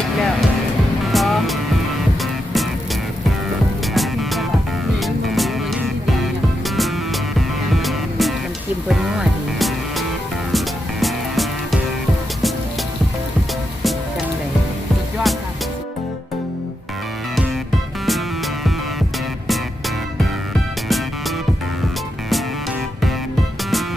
book now.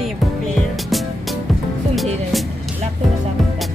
นี่ปีทุ่งทีเลยรับโทรศัพท์กัน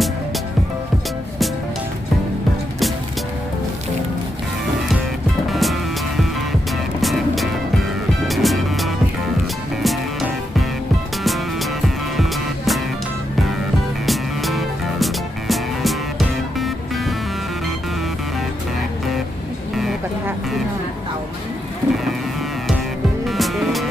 กินหมูกระทะที่น้าเตา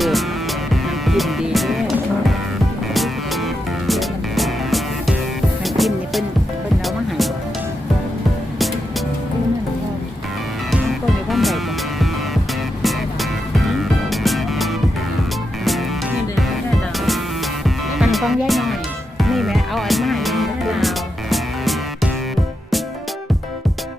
เกิดกินดี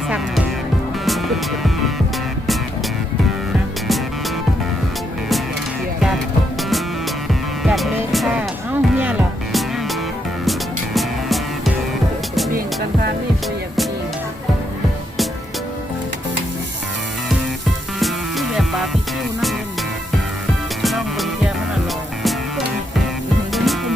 isang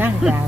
นั่งกลา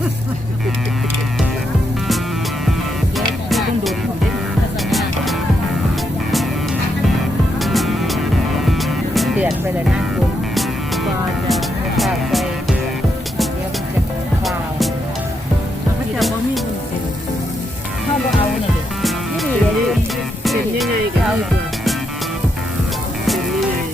เดือดไปเลยนะ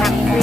สั่งฟรี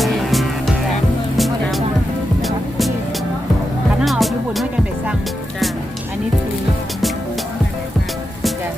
สาหน้าเอาอยู่บุญให้กันได้สั่งจ้าอันนี้ฟรีจ้ะ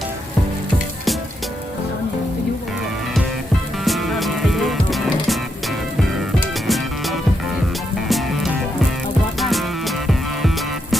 เอาวัดบ้า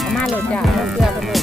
เอาโหลดจ้ะเอาเกลือกันเลย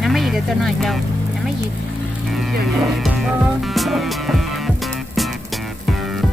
น้ำไม่อีกเดี๋ยวจะหน่อยเจ้า วนี้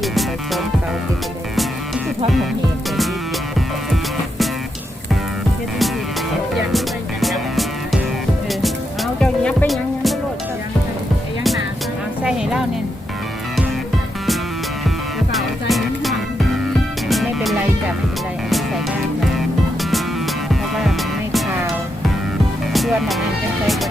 ยีบใส่ส้มเตาติดไปเลยนี่คือทอด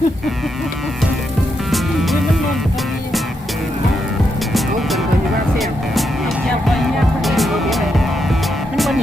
เหน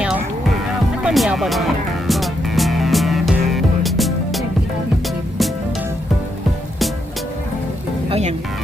ียวมันบ่เหนียวบ่น้อยเอาอย่าง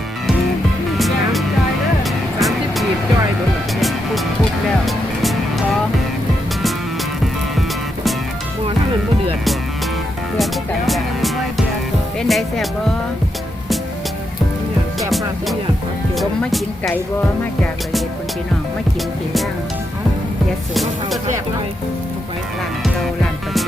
กินไก่บ่มาจากเลยเอ็ดคนพี่น้องมากินกินล่างยะโสเอาแซ่บเนาะเอาไปร้านเก่าร้านประจ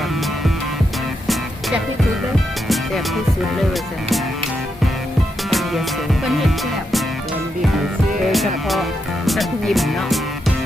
ำจากที่สุดเลยแซ่บที่สุดเลยว่าซั่นร้านยะโสเป็นเห็ดแซ่บแอนบีบเสียโดยเฉพาะน้ำยิ้มเนาะ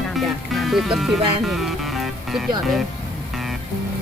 น้ำจ้ะน้ำคือกับที่บ้านนี่สุดยอดเลย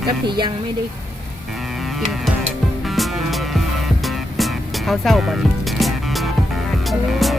กับที่ยังไม่ได้กินข้าวเขาเศร้าบ่นี่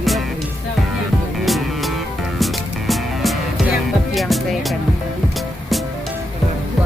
กินแล้วกินเพียงกับเพียงใส่กันตัว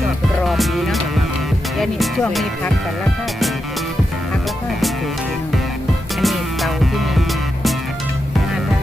ชอบกรอบดีเนาะเดี๋ยวนี้ช่วงนี้พักกันราคาถูกพักราคาถูกพี่น้องอันนี้เตาที่หนึ่งมาท่าน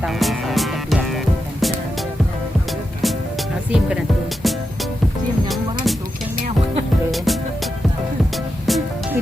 เตาที่สองกระเดือดแล้วกันเอาซิมกันนะ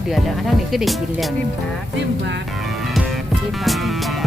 เดือดแล้วอันนั้นนี่คือได้กินแล้วซิมผักซิมผักซิมพักซิมพักนี่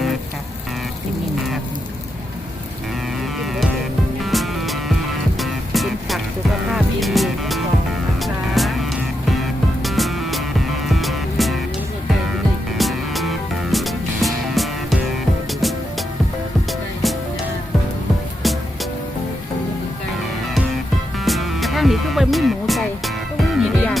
นี้คือเป็นมีหมูใส่ก็มีหมูย่าง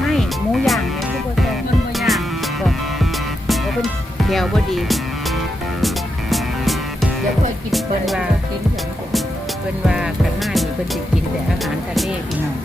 ไม่หมูย่างเนี่ยคือบ่ใส่บอกว่าเป็นแก้วบ่ดีเดี๋ยวค่อยกินเพิ่นว่ากินถึงเพิ่นว่ากันมานี่เพิ่นสิกินแต่อาหารทะเลพี่น้อง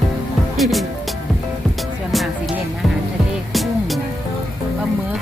ส่วนมากสิเน้นอาหารทะเลกุ้งปลาหมึก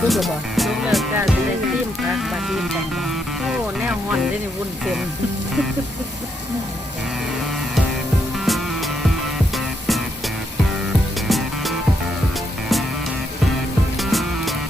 สุดหรือบ่ลูกเลิกจ้าสิได้ซิมผักปลาทีมกันบ่โอ้แนวห่อนได้นี่วุ้นเส้น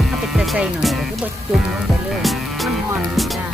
ถ้าเป็นจะใส่หน่อยก็คือบ่จุ่มลงไปเลยมันห่อนจ้า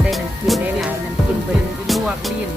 ใส่น้ำจิ้มหลายๆน้ำจิ้มเป็เพิ่นนลวกลิ้น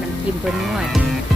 น้ำจิ้มเพิ่นนัวดี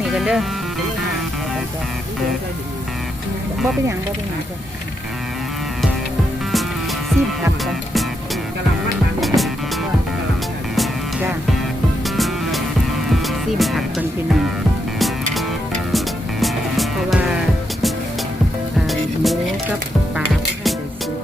นี้กันเด้อบ่เป็นหยังบ่เป็นหยังจ้ะซีมผักกันกะหล่ำมันมันกะหล่ำกันจ้าซีมผักกันพี่น้องเพราะว่าหมูกับปลาให้ได้สุก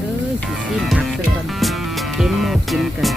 เลยสิซีมผักซะก่อนเห็นหมูกินกัน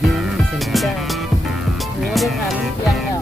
หิวน้ำใส่เลยจ้ะหนูได้ทานเตียงแล้ว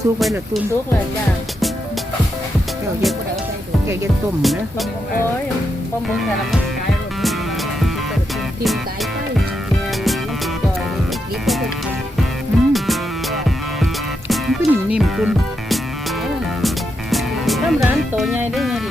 โอ้ยมันสุกไปและตุนสุกเลยจ้ะเจ้าเย็ดผู้ใดเอาใส่ถุงเจ้าเย็ดต้มเนอะโอ้ยพอมึงแต่ละมันไก่หมดมันทิมไก่ไก่เนี่ยมันติดจอยมันติดก็ติดอืมมันก็นิ่มๆคุณทำร้านโตใหญ่ได้ไงดี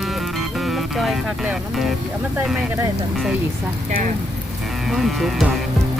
มันจอยคักแล้วน้ำมันเอามาใส่ไม้ก็ได้แต่ใส่อีกซะจ้าบ้อนสุกดอก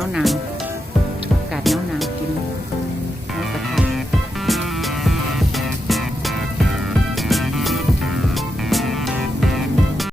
กาศหนาวๆ